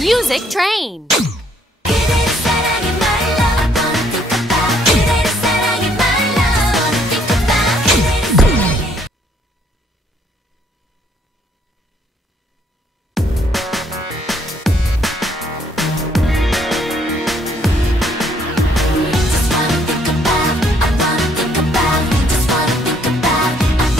Music Train.